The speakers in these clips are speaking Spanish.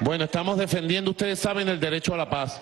Bueno, estamos defendiendo, ustedes saben, el derecho a la paz.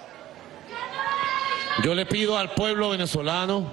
Yo le pido al pueblo venezolano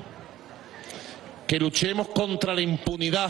que luchemos contra la impunidad,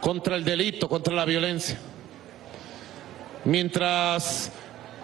contra el delito, contra la violencia. Mientras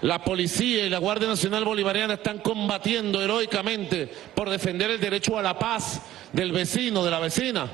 la policía y la Guardia Nacional Bolivariana están combatiendo heroicamente por defender el derecho a la paz del vecino, de la vecina,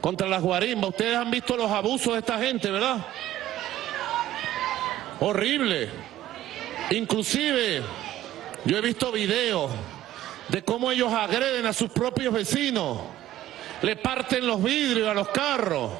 contra las guarimbas. Ustedes han visto los abusos de esta gente, ¿verdad? Horrible. Inclusive, yo he visto videos de cómo ellos agreden a sus propios vecinos, le parten los vidrios a los carros,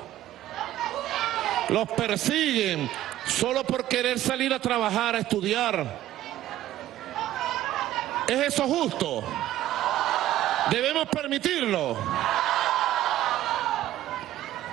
los persiguen solo por querer salir a trabajar, a estudiar. ¿Es eso justo? ¿Debemos permitirlo?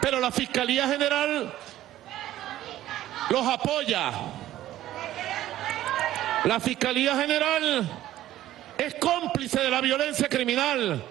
Pero la Fiscalía General los apoya. La Fiscalía General es cómplice de la violencia criminal.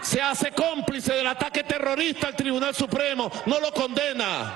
Se hace cómplice del ataque terrorista al Tribunal Supremo, no lo condena.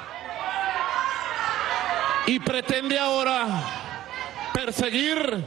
Y pretende ahora perseguir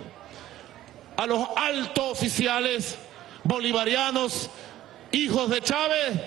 a los altos oficiales bolivarianos, hijos de Chávez,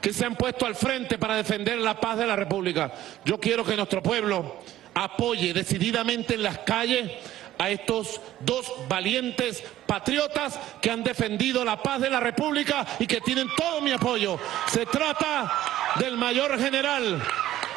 que se han puesto al frente para defender la paz de la República. Yo quiero que nuestro pueblo apoye decididamente en las calles a estos dos valientes patriotas que han defendido la paz de la República y que tienen todo mi apoyo. Se trata del mayor general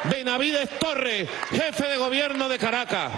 Benavides Torres, jefe de gobierno de Caracas.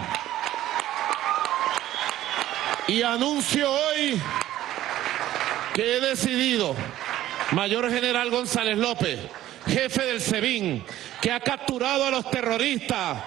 Y anuncio hoy que he decidido Mayor General González López, jefe del SEBIN, que ha capturado a los terroristas,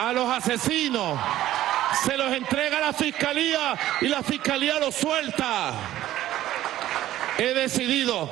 a los asesinos, se los entrega a la Fiscalía y la Fiscalía los suelta. He decidido,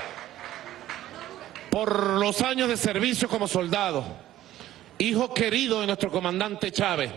por los años de servicio como soldado, hijo querido de nuestro comandante Chávez,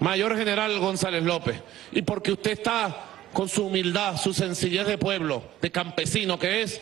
Mayor General González López, y porque usted está con su humildad, su sencillez de pueblo, de campesino que es,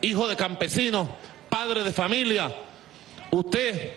hijo de campesino, padre de familia, usted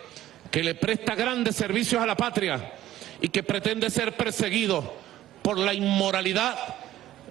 que le presta grandes servicios a la patria y que pretende ser perseguido por la inmoralidad,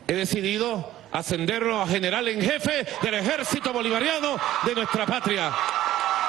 he decidido ascenderlo a general en jefe del ejército bolivariano de nuestra patria.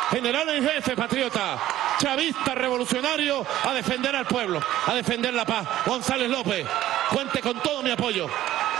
General en jefe, patriota, chavista, revolucionario, a defender al pueblo, a defender la paz. González López, cuente con todo mi apoyo.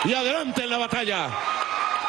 Y adelante en la batalla.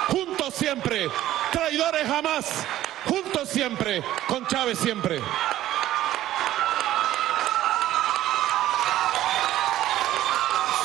Juntos siempre, traidores jamás. Juntos siempre, con Chávez siempre.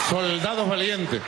Soldados valientes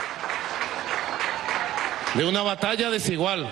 de una batalla desigual.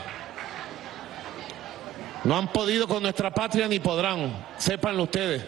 No han podido con nuestra patria ni podrán, sépanlo ustedes.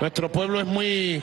Nuestro pueblo es muy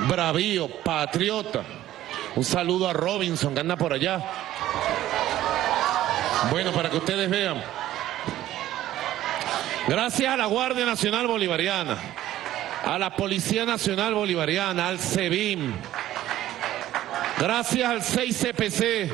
bravío, patriota. Un saludo a Robinson que anda por allá. Bueno, para que ustedes vean. Gracias a la Guardia Nacional Bolivariana, a la Policía Nacional Bolivariana, al SEBIN, gracias al 6CPC,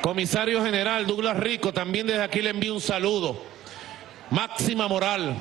Comisario General Douglas Rico, también desde aquí le envío un saludo. Máxima moral.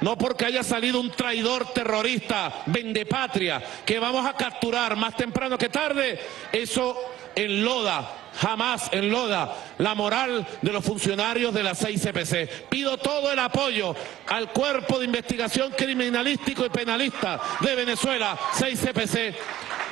No porque haya salido un traidor terrorista, vendepatria, que vamos a capturar más temprano que tarde, eso enloda, jamás enloda la moral de los funcionarios de la 6CPC. Pido todo el apoyo al Cuerpo de Investigación Criminalístico y Penalista de Venezuela, 6CPC.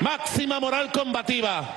Máxima moral combativa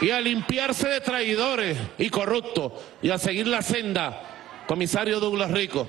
y a limpiarse de traidores y corruptos y a seguir la senda, comisario Douglas Rico,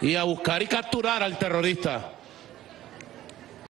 y a buscar y capturar al terrorista.